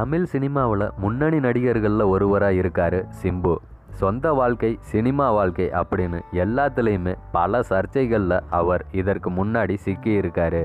தமிழ் சினிமாவில் முன்னணி நடிகர்களில் ஒருவராக இருக்கார் சிம்பு. சொந்த வாழ்க்கை சினிமா வாழ்க்கை அப்படின்னு எல்லாத்துலேயுமே பல சர்ச்சைகளில் அவர் இதற்கு முன்னாடி சிக்கியிருக்காரு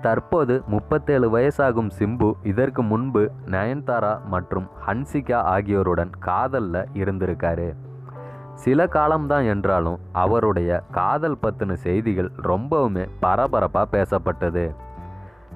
தற்போது முப்பத்தேழு வயசாகும் சிம்பு இதற்கு முன்பு நயன்தாரா மற்றும் ஹன்சிகா ஆகியோருடன் காதலில் இருந்திருக்காரு. சில காலம்தான் என்றாலும் அவருடைய காதல் பற்றின செய்திகள் ரொம்பவுமே பரபரப்பாக பேசப்பட்டது.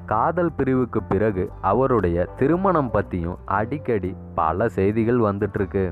காதல் பிரிவுக்கு பிறகு அவருடைய திருமணம் பற்றியும் அடிக்கடி பல செய்திகள் வந்துட்டுருக்கு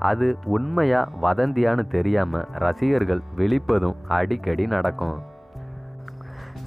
அது உண்மையா வதந்தியான்னு தெரியாமல் ரசிகர்கள் விழிப்பதும் அடிக்கடி நடக்கும்.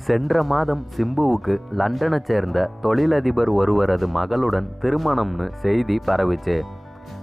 சென்ற மாதம் சிம்புவுக்கு லண்டனை சேர்ந்த தொழிலதிபர் ஒருவரது மகளுடன் திருமணம்னு செய்தி பரவிச்சு.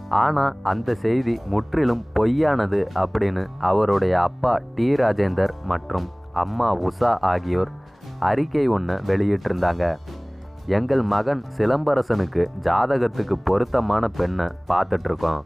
ஆனால் அந்த செய்தி முற்றிலும் பொய்யானது அப்படின்னு அவருடைய அப்பா டி. ராஜேந்தர் மற்றும் அம்மா உஷா ஆகியோர் அறிக்கை ஒன்று வெளியிட்டிருந்தாங்க. எங்கள் மகன் சிலம்பரசனுக்கு ஜாதகத்துக்கு பொருத்தமான பெண்ணை பார்த்துட்ருக்கோம்.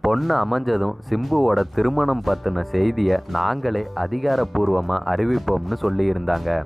பொண்ணு அமைஞ்சதும் சிம்புவோட திருமணம் பற்றின செய்தியை நாங்களே அதிகாரப்பூர்வமாக அறிவிப்போம்னு சொல்லியிருந்தாங்க.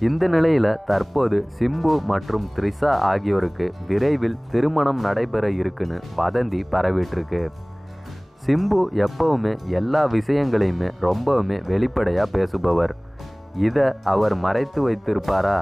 இந்த நிலையில் தற்போது சிம்பு மற்றும் த்ரிஷா ஆகியோருக்கு விரைவில் திருமணம் நடைபெற இருக்குன்னு வதந்தி பரவிட்டுருக்கு சிம்பு எப்பவுமே எல்லா விஷயங்களையுமே ரொம்பவுமே வெளிப்படையாக பேசுபவர். இதை அவர் மறைத்து வைத்திருப்பாரா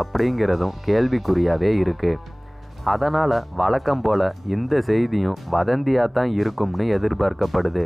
அப்படிங்கிறதும் கேள்விக்குறியாகவே இருக்குது அதனால் வழக்கம் போல் இந்த செய்தியும் வதந்தியாக தான் இருக்கும்னு எதிர்பார்க்கப்படுது.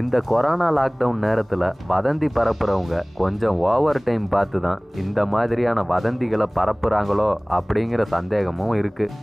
இந்த கொரோனா லாக்டவுன் நேரத்தில் வதந்தி பரப்புகிறவங்க கொஞ்சம் ஓவர் டைம் பார்த்து தான் இந்த மாதிரியான வதந்திகளை பரப்புகிறாங்களோ அப்படிங்கிற சந்தேகமும் இருக்குது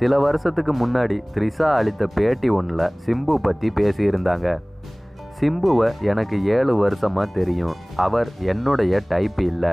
சில வருஷத்துக்கு முன்னாடி த்ரிஷா அளித்த பேட்டி ஒன்றில் சிம்பு பற்றி பேசியிருந்தாங்க. சிம்புவை எனக்கு ஏழு வருஷமாக தெரியும். அவர் என்னுடைய டைப் இல்லை.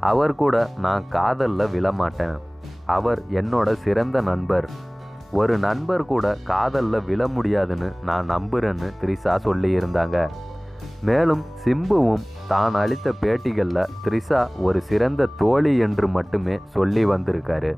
அவர் கூட நான் காதலில் விழமாட்டேன். அவர் என்னோட சிறந்த நண்பர். ஒரு நண்பர் கூட காதலில் விழ முடியாதுன்னு நான் நம்புகிறேன்னு த்ரிஷா சொல்லியிருந்தாங்க. மேலும் சிம்புவும் தான் அளித்த பேட்டிகளில் த்ரிஷா ஒரு சிறந்த தோழி என்று மட்டுமே சொல்லி வந்திருக்காரு.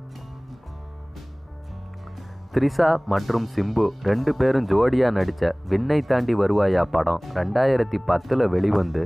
த்ரிஷா மற்றும் சிம்பு ரெண்டு பேரும் ஜோடியாக நடித்த விண்ணை தாண்டி வருவாயா படம் ரெண்டாயிரத்தி பத்தில் வெளிவந்து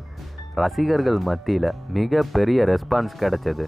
ரசிகர்கள் மத்தியில் மிக பெரிய ரெஸ்பான்ஸ் கிடைச்சது.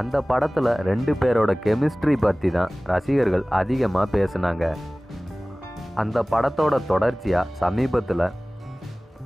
அந்த படத்தில் ரெண்டு பேரோட கெமிஸ்ட்ரி பற்றி தான் ரசிகர்கள் அதிகமாக பேசினாங்க. அந்த படத்தோட தொடர்ச்சியாக சமீபத்தில்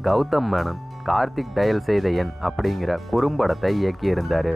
கௌதம் மேனன் கார்த்திக் டயல் செய்த எண் அப்படிங்கிற குறும்படத்தை இயக்கியிருந்தார்.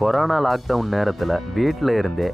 கொரோனா லாக்டவுன் நேரத்தில் வீட்டில் இருந்தே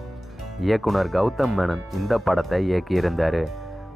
இயக்குனர் கௌதம் மேனன் இந்த படத்தை இயக்கியிருந்தார்.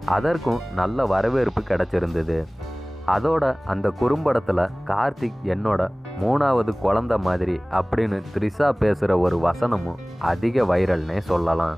அதற்கும் நல்ல வரவேற்பு கிடைச்சிருந்தது. அதோட அந்த குறும்படத்தில் கார்த்திக் என்னோட மூணாவது குழந்த மாதிரி அப்படின்னு த்ரிஷா பேசுகிற ஒரு வசனமும் அதிக வைரல்னே சொல்லலாம்.